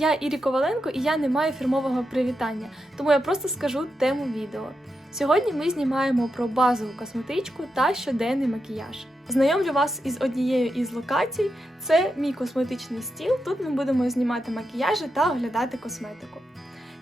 я Ірі Коваленко і я не маю фірмового привітання, тому я просто скажу тему відео. Сьогодні ми знімаємо про базову косметичку та щоденний макіяж. Знайомлю вас із однією із локацій. Це мій косметичний стіл. Тут ми будемо знімати макіяжі та оглядати косметику.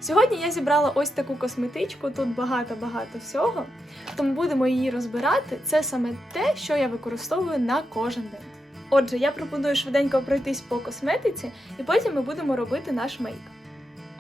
Сьогодні я зібрала ось таку косметичку, тут багато-багато всього, тому будемо її розбирати. Це саме те, що я використовую на кожен день. Отже, я пропоную швиденько пройтись по косметиці, і потім ми будемо робити наш мейк.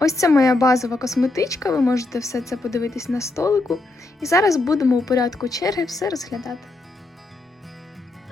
Ось це моя базова косметичка, ви можете все це подивитись на столику. І зараз будемо у порядку черги все розглядати.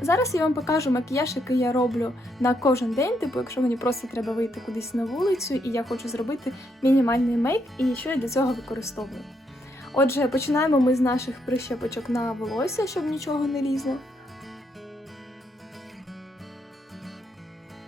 Зараз я вам покажу макіяж, який я роблю на кожен день, типу, якщо мені просто треба вийти кудись на вулицю, і я хочу зробити мінімальний мейк, і що я для цього використовую. Отже, починаємо ми з наших прищепочок на волосся, щоб нічого не лізло.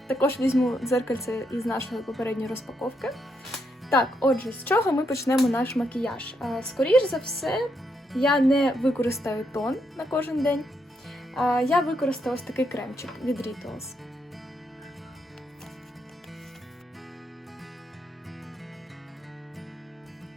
Також візьму дзеркальце із нашої попередньої розпаковки. Так, отже, з чого ми почнемо наш макіяж? А, Скоріш за все, я не використаю тон на кожен день. Я використаю ось такий кремчик від Rituals.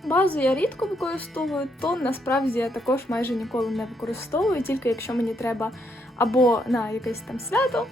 Базу я рідко використовую, тон насправді я також майже ніколи не використовую, тільки якщо мені треба або на якесь там свято,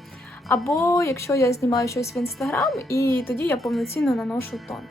або якщо я знімаю щось в інстаграм, і тоді я повноцінно наношу тон.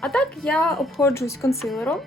А так я обходжусь консилером.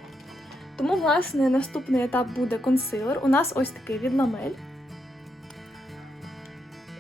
Тому, власне, наступний етап буде консилер. У нас ось такий від ламель.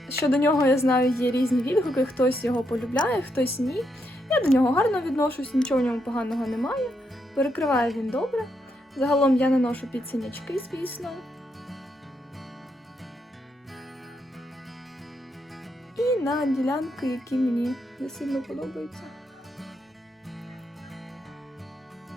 Щодо нього, я знаю, є різні відгуки, хтось його полюбляє, хтось ні. Я до нього гарно відношусь, нічого в ньому поганого немає. Перекриває він добре. Загалом я наношу під синячки, звісно. На ділянки, які мені не сильно подобаються.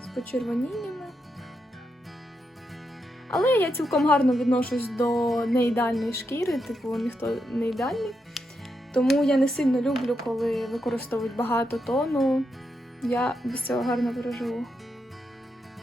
З почервоніннями. Але я цілком гарно відношусь до неідеальної шкіри, типу ніхто не ідеальний. Тому я не сильно люблю, коли використовують багато тону. Я без цього гарно переживу.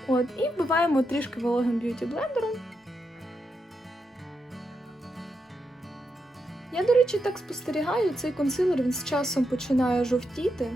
От, і вбиваємо трішки вологим б'юті блендером. Я, до речі, так спостерігаю, цей консилер він з часом починає жовтіти.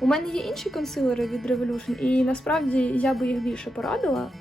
У мене є інші консилери від Revolution, і насправді я би їх більше порадила.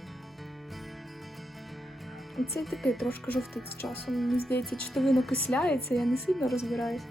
І цей такий трошки жовтить з часом. Мені здається, чи то він окисляється, я не сильно розбираюсь.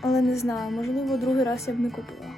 Але не знаю, можливо, другий раз я б не купила.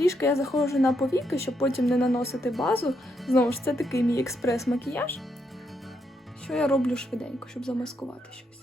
Трішки я заходжу на повіки, щоб потім не наносити базу. Знову ж це такий мій експрес-макіяж. Що я роблю швиденько, щоб замаскувати щось.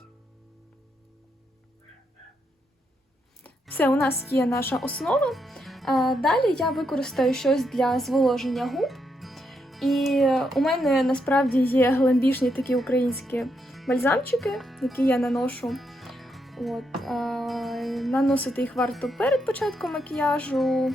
Все, у нас є наша основа. Далі я використаю щось для зволоження губ. І у мене насправді є глембішні такі українські бальзамчики, які я наношу. От, а, Наносити їх варто перед початком макіяжу,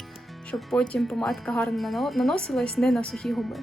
щоб потім помадка гарно нано- наносилась не на сухі губи.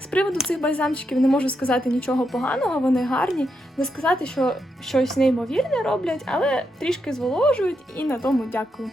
З приводу цих бальзамчиків не можу сказати нічого поганого, вони гарні. Не сказати, що щось неймовірне роблять, але трішки зволожують і на тому дякую.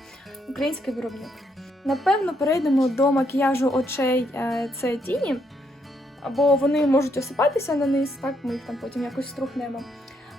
Український виробник. Напевно, перейдемо до макіяжу очей е, це тіні, або вони можуть осипатися на низ, так ми їх там потім якось струхнемо.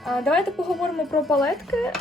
Е, Давайте поговоримо про палетки. Е,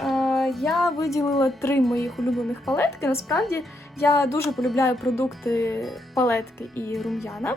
Я виділила три моїх улюблених палетки. Насправді я дуже полюбляю продукти палетки і рум'яна.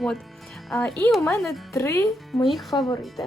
От. І у мене три моїх фаворити.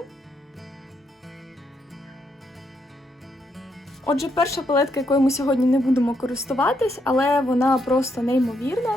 Отже, перша палетка, якою ми сьогодні не будемо користуватись, але вона просто неймовірна.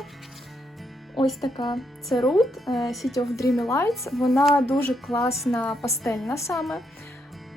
Ось така. Це Root е, City of Dreamy Lights. Вона дуже класна пастельна саме.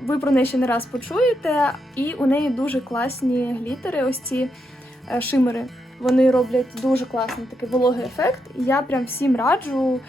Ви про неї ще не раз почуєте, і у неї дуже класні глітери, ось ці е, шимери. Вони роблять дуже класний такий вологий ефект. Я прям всім раджу.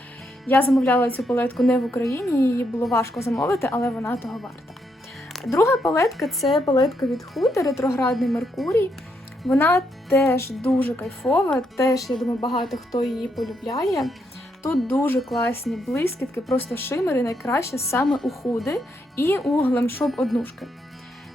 Я замовляла цю палетку не в Україні, її було важко замовити, але вона того варта. Друга палетка це палетка від Huda ретроградний Меркурій. Вона теж дуже кайфова, теж, я думаю, багато хто її полюбляє. Тут дуже класні блискітки, просто шимери найкраще саме у худи і у глемшоп однушки.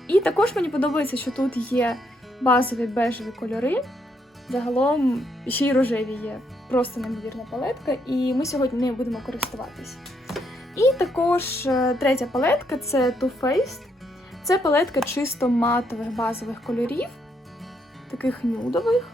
І також мені подобається, що тут є базові бежеві кольори. Загалом ще й рожеві є. Просто неймовірна палетка, і ми сьогодні нею будемо користуватись. І також е, третя палетка це Too Faced. Це палетка чисто матових базових кольорів, таких нюдових.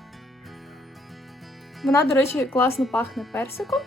Вона, до речі, класно пахне персиком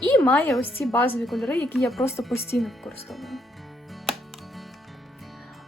і має ось ці базові кольори, які я просто постійно використовую.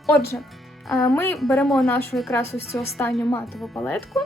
Отже, е, ми беремо нашу якраз ось цю останню матову палетку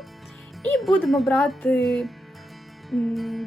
і будемо брати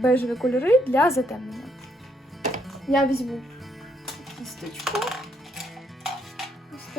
бежеві кольори для затемнення. Я візьму кісточку.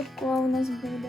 Ось у нас буде.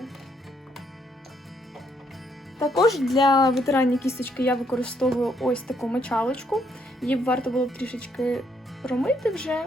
Також для витирання кісточки я використовую ось таку мочалочку. Її б варто було трішечки промити вже,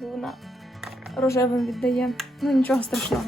бо вона рожевим віддає. Ну, нічого страшного.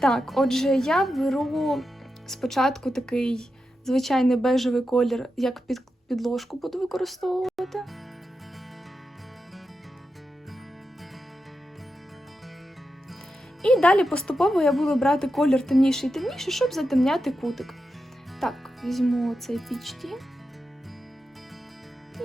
Так, отже, я беру спочатку такий звичайний бежевий колір, як під підложку буду використовувати. І далі поступово я буду брати колір темніший і темніший, щоб затемняти кутик. Так, візьму цей PHT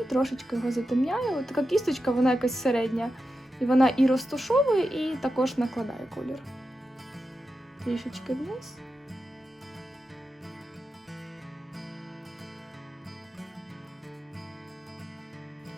і трошечки його затемняю. От така кісточка, вона якась середня. І вона і розташовує, і також накладає колір. Трішечки вниз.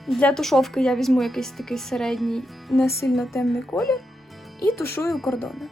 Для тушовки я візьму якийсь такий середній, не сильно темний колір і тушую кордони.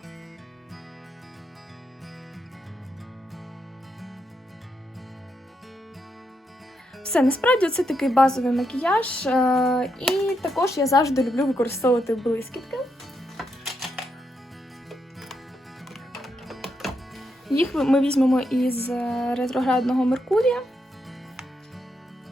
Все, насправді це такий базовий макіяж, е, і також я завжди люблю використовувати блискітки. Їх ми візьмемо із е, ретроградного Меркурія.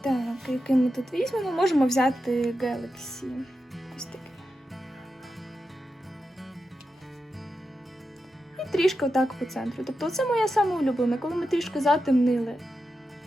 Так, який ми тут візьмемо? Можемо взяти Galaxy. Ось такий. Трішки отак по центру. Тобто це моя саме улюблена, коли ми трішки затемнили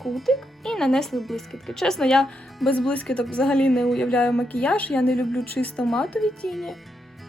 кутик і нанесли блискітки. Чесно, я без блискіток взагалі не уявляю макіяж, я не люблю чисто матові тіні.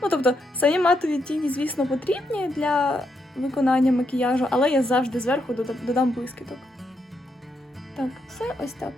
Ну, тобто, самі матові тіні, звісно, потрібні для виконання макіяжу, але я завжди зверху дода- додам блискіток. Так, все ось так.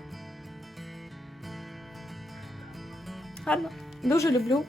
Гарно. Дуже люблю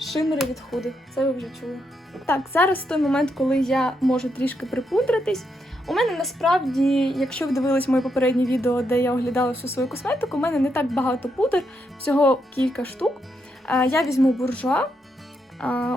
шимери від худих. Це ви вже чули. Так, зараз той момент, коли я можу трішки припудритись. У мене насправді, якщо ви дивились моє попереднє відео, де я оглядала всю свою косметику, у мене не так багато пудр, всього кілька штук. Я візьму буржуа.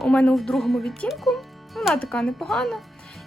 У мене в другому відтінку. Вона така непогана.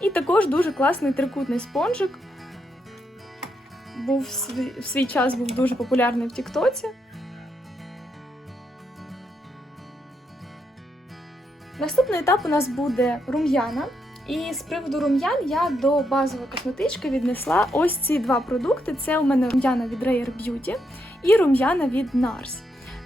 І також дуже класний трикутний спонжик. Був в свій, час був дуже популярний в Тіктоці. Наступний етап у нас буде рум'яна. І з приводу рум'ян я до базової косметички віднесла ось ці два продукти. Це у мене рум'яна від Rare Beauty і рум'яна від NARS.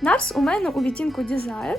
NARS у мене у відтінку Desire.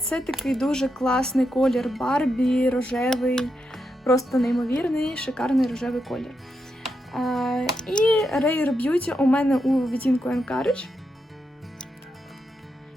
Це такий дуже класний колір Барбі, рожевий, просто неймовірний, шикарний рожевий колір. І Rare Beauty у мене у відтінку Encourage.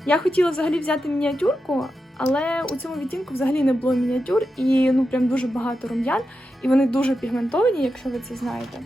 Я хотіла взагалі взяти мініатюрку, але у цьому відтінку взагалі не було мініатюр і ну прям дуже багато рум'ян, і вони дуже пігментовані, якщо ви це знаєте.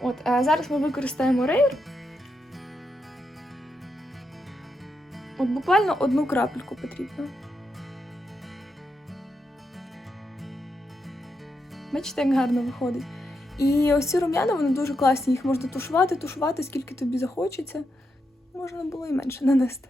От а зараз ми використаємо Rare. От буквально одну крапельку потрібно. Бачите, як гарно виходить. І ось ці рум'яна, вони дуже класні, їх можна тушувати, тушувати, скільки тобі захочеться. Можна було і менше нанести.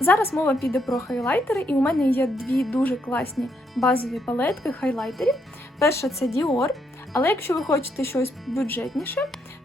Зараз мова піде про хайлайтери, і у мене є дві дуже класні базові палетки хайлайтерів. Перша це Dior, але якщо ви хочете щось бюджетніше,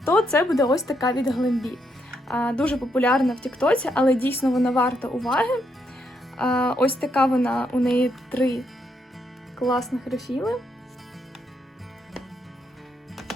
то це буде ось така від Glambi. Дуже популярна в Тіктоці, але дійсно вона варта уваги. Ось така вона, у неї три класних рефіли.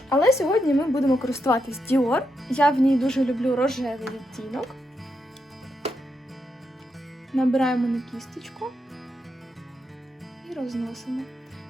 Але сьогодні ми будемо користуватись Dior. Я в ній дуже люблю рожевий відтінок. Набираємо на кісточку і розносимо.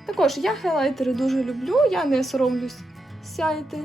Також я хайлайтери дуже люблю, я не соромлюсь сяяти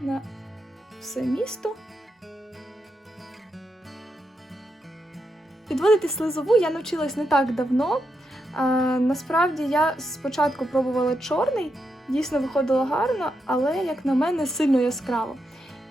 на все місто. Підводити слизову я навчилась не так давно. А, насправді я спочатку пробувала чорний Дійсно виходило гарно, але, як на мене, сильно яскраво.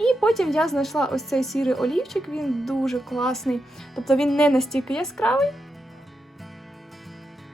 І потім я знайшла ось цей сірий олівчик, він дуже класний. Тобто він не настільки яскравий,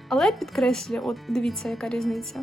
але підкреслює, от дивіться, яка різниця.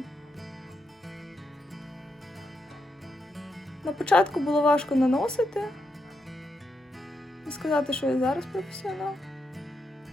На початку було важко наносити. Не сказати, що я зараз професіонал.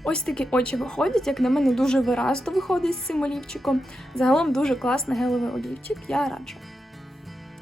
Ось такі очі виходять, як на мене, дуже виразно виходить з цим олівчиком. Загалом дуже класний гелевий олівчик, я раджу.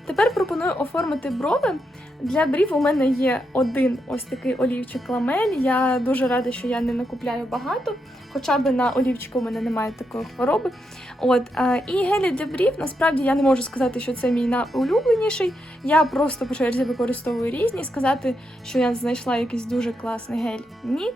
Тепер пропоную оформити брови. Для брів у мене є один ось такий олівчик ламель. Я дуже рада, що я не накупляю багато, хоча б на олівчику у мене немає такої хвороби. От, і гелі для брів, насправді я не можу сказати, що це мій найулюбленіший. Я просто по черзі використовую різні. Сказати, що я знайшла якийсь дуже класний гель. Ні.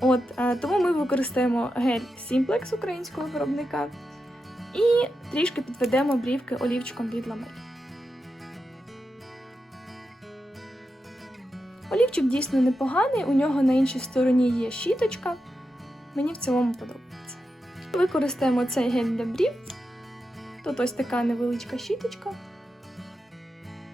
От, тому ми використаємо гель Simplex українського виробника і трішки підведемо брівки олівчиком від ламель. Олівчик дійсно непоганий, у нього на іншій стороні є щіточка. Мені в цілому подобається. Використаємо цей гель для брів. Тут ось така невеличка щіточка.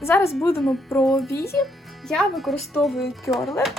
Зараз будемо про вії. Я використовую кьорлер.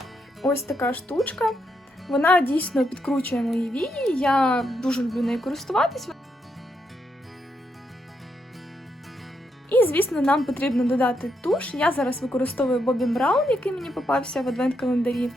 Ось така штучка. Вона дійсно підкручує мої вії. Я дуже люблю нею користуватись. Звісно, нам потрібно додати туш. Я зараз використовую Бобі Браун, який мені попався в адвент-календарі.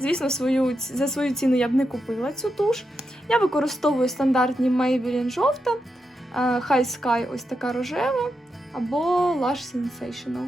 Звісно, свою, за свою ціну я б не купила цю туш. Я використовую стандартні Maybelline жовта, е, High Sky ось така рожева, або Lush Sensational.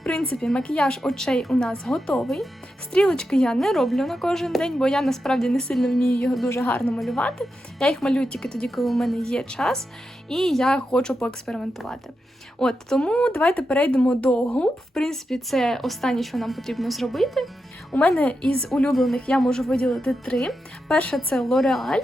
В принципі, макіяж очей у нас готовий. Стрілочки я не роблю на кожен день, бо я насправді не сильно вмію його дуже гарно малювати. Я їх малюю тільки тоді, коли у мене є час, і я хочу поекспериментувати. От тому давайте перейдемо до губ. В принципі, це останнє, що нам потрібно зробити. У мене із улюблених я можу виділити три. Перша це L'Oreal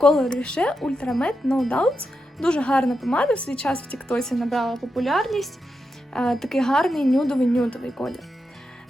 Color Riche Ultra Matte No Doubts. Дуже гарна помада в свій час в Тіктоці набрала популярність. Е, Такий гарний нюдовий-нюдовий колір.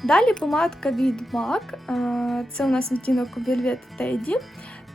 Далі помадка від MAC. е, Це у нас відтінок Velvet Teddy.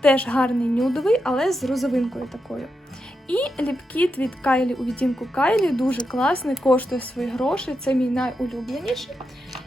Теж гарний нюдовий, але з розовинкою такою. І ліпкіт від Кайлі у відтінку Кайлі дуже класний, коштує свої гроші, це мій найулюбленіший.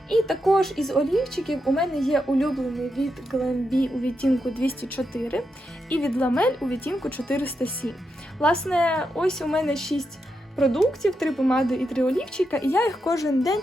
І також із олівчиків у мене є улюблений від Glambi у відтінку 204 і від Lamel у відтінку 407. Власне, ось у мене 6 продуктів, 3 помади і 3 олівчика, і я їх кожен день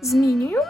змінюю.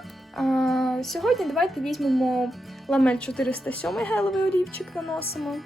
Сьогодні давайте візьмемо ламель 407 гелевий олівчик наносимо.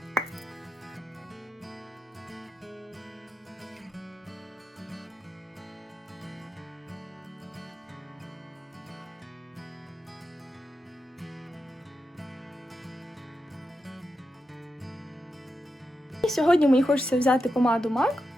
І сьогодні мені хочеться взяти помаду MAC.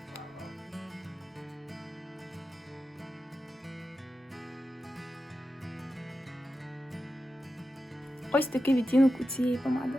Ось такий відтінок у цієї помади.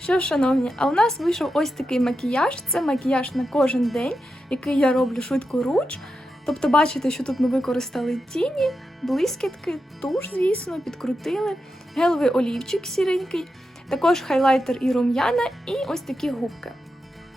Що ж, шановні, а у нас вийшов ось такий макіяж. Це макіяж на кожен день, який я роблю швидко руч. Тобто, бачите, що тут ми використали тіні, блискітки, туш, звісно, підкрутили, гелевий олівчик сіренький, також хайлайтер і рум'яна, і ось такі губки.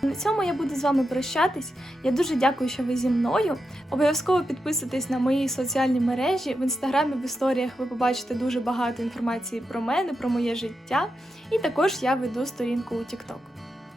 На цьому я буду з вами прощатись. Я дуже дякую, що ви зі мною. Обов'язково підписуйтесь на мої соціальні мережі. В інстаграмі в історіях ви побачите дуже багато інформації про мене, про моє життя. І також я веду сторінку у TikTok.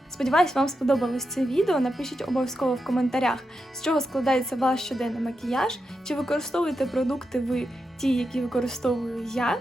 Сподіваюсь, вам сподобалось це відео. Напишіть обов'язково в коментарях, з чого складається ваш щоденний макіяж, чи використовуєте продукти ви ті, які використовую я.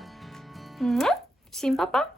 Всім па-па!